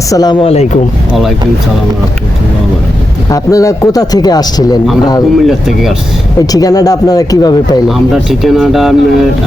আসসালামু আলাইকুম। ওয়ালাইকুম সালাম আপনারা কোথা থেকে আসছিলেন? আমরা কুমিল্লা থেকে আসছি। এই ঠিকানাটা আপনারা কীভাবে পাইলেন? আমরা ঠিকানাটা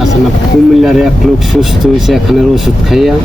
আছে না কুমিল্লার এক লোক সুস্থ হয়েছে এখানে ওষুধ খাইয়া।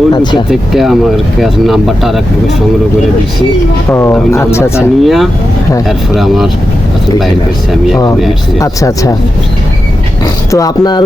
ওই আচ্ছা। লোকের থেকে আমার কাছে নাম্বারটা আর এক লোকের সংগ্রহ করে দিছি আচ্ছা, আচ্ছা। নিয়ে হ্যাঁ। এরপরে আমার বাইর আমি আচ্ছা আচ্ছা। তো আপনার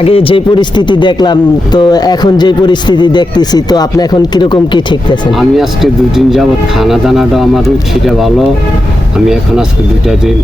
আগে যে পরিস্থিতি দেখলাম তো এখন যে পরিস্থিতি দেখতেছি তো আপনি এখন কীরকম কি ঠিকতেছেন? আমি আজকে দুদিন যাবৎ খানা দানাটা আমার রুচিটা ভালো আমি এখন আজকে দুইটা দিন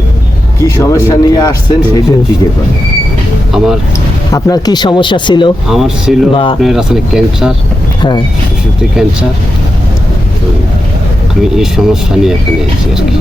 কি সমস্যা নিয়ে আসছেন সেটা জিজ্ঞেস করেন। আমার আপনার কি সমস্যা ছিল? আমার ছিল আপনার আসলে ক্যান্সার? হ্যাঁ। শিশুতে ক্যান্সার। এই সমস্যা নিয়ে এখানে এসেছি আর কি।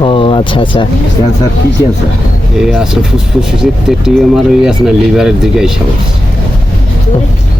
ও আচ্ছা আচ্ছা। ক্যান্সার কি ক্যান্সার এই আসলে ফুসফুসের টিউমার ওই আছে না লিভারের দিকে এসে বলছে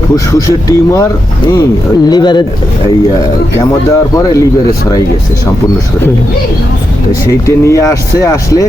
ফুসফুসের টিউমার লিভারের এই কেমো দেওয়ার পরে লিভারে ছড়াই গেছে সম্পূর্ণ শরীরে তো সেইটা নিয়ে আসছে আসলে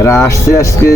এরা আসছে আজকে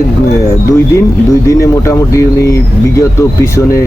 দুই দিন দুই দিনে মোটামুটি উনি বিগত পিছনে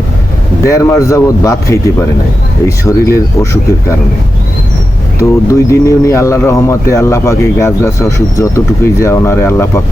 দেড় মাস যাবৎ ভাত খাইতে পারে নাই এই শরীরের অসুখের কারণে। তো দুই দিনে উনি আল্লাহ রহমতে আল্লাহ পাকে গাছ গাছ ওষুধ যতটুকুই যা ওনারে আল্লাহ পাক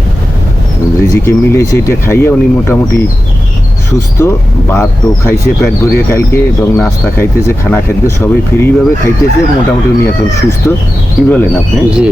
রিজিকে মিলে সেইটা খাইয়ে উনি মোটামুটি সুস্থ ভাত তো খাইছে পেট ভরিয়ে কালকে এবং নাস্তা খাইতেছে খানা খাদ্য সবই ফ্রিভাবে খাইতেছে মোটামুটি উনি এখন সুস্থ। কি বলেন আপনি? জি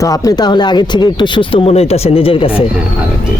তো আপনি তাহলে আগের থেকে একটু সুস্থ মনে হইতাছে নিজের কাছে? হ্যাঁ আর একটু।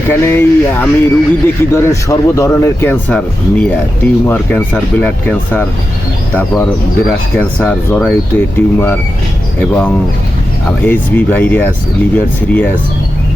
এখানে এই আমি রুগী দেখি ধরেন সর্ব ধরনের ক্যান্সার নিয়ে টিউমার ক্যান্সার ব্লাড ক্যান্সার তারপর ব্রাস ক্যান্সার, জরায়ুতে টিউমার এবং এইচবি ভাইরাস, লিভার সিরিয়াস,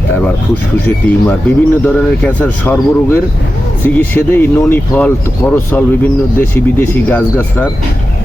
তারপর ফুসফুসে টিউমার, বিভিন্ন ধরনের ক্যান্সার সর্বরোগের চিকিৎসা দেয়। ননি ফল, করসল, বিভিন্ন দেশি বিদেশি গাছগাছড়ার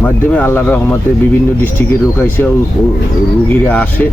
মাধ্যমে আল্লাহ রহমতে বিভিন্ন ডিস্ট্রিক্টের রোগ আইসে রুগীরা আসে,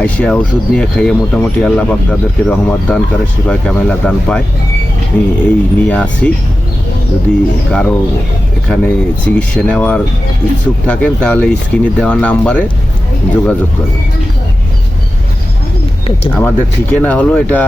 আইসা ওষুধ নিয়ে খাইয়ে মোটামুটি আল্লাহ তাদেরকে রহমত দান করে সেবায় কামেলা দান পায়। এই নিয়ে আসি। যদি কারও এখানে চিকিৎসা নেওয়ার ইচ্ছুক থাকেন, তাহলে স্ক্রিনে দেওয়া নাম্বারে যোগাযোগ করবেন। আমাদের ঠিকানা হলো এটা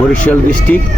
বরিশাল ডিস্ট্রিক্ট,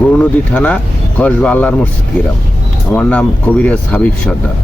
গৌরনদী থানা, কসবা আল্লাহর মসজিদ গ্রাম। আমার নাম কবিরাজ হাবিব সর্দার।